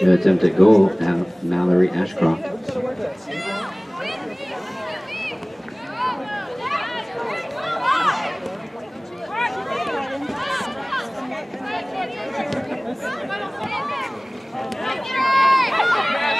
The attempt at goal, Mallory Ashcroft.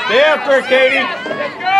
Stay after Katie. Let's go.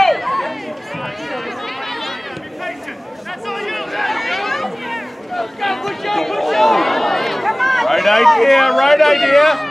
Right idea, right idea.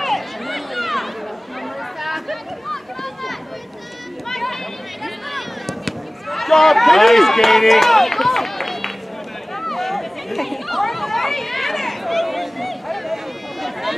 Job, Katie. Nice, Katie.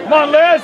Come on, Liz.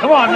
Come on,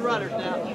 McKenna.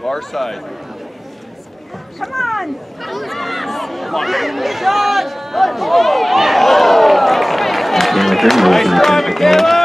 Far side. Come on! Come on. Nice try, Michaela!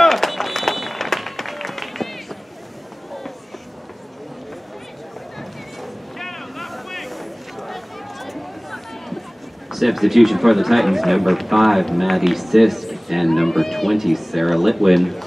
Substitution for the Titans, number 5, Maddie Sisk, and number 20, Sarah Litwin.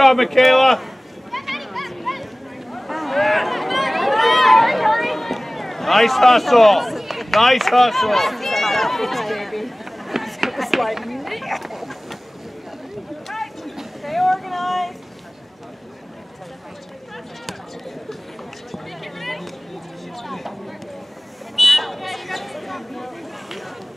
job, Michaela. Nice hustle. Nice hustle.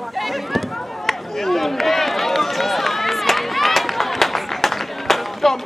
Come,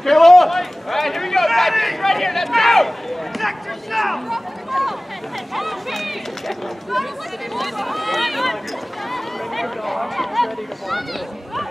Kayla! All right, here we go. Right, right here, let's go! Protect yourself! Mommy!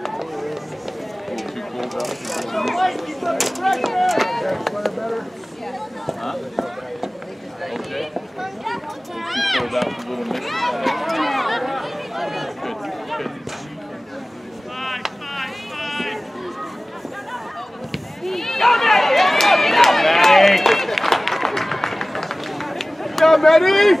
down, Betty!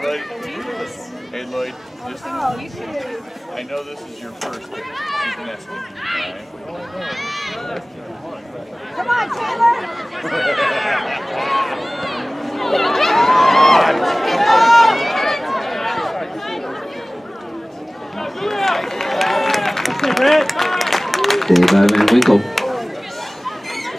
Lloyd, hey Lloyd, I know this is your first? Come on, Taylor!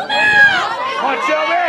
on, Shelby!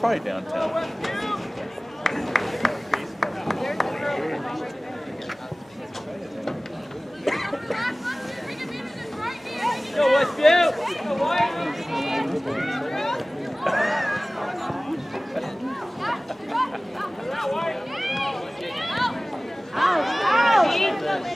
Probably downtown.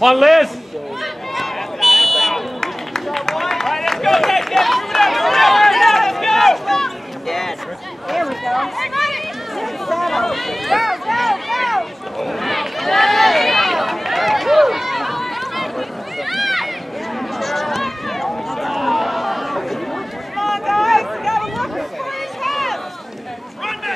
On this.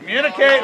Communicate.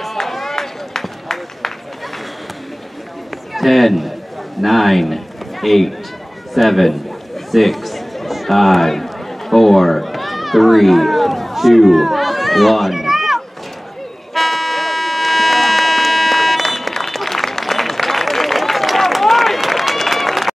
Ten, nine, eight, seven, six, five, four, three, two, one.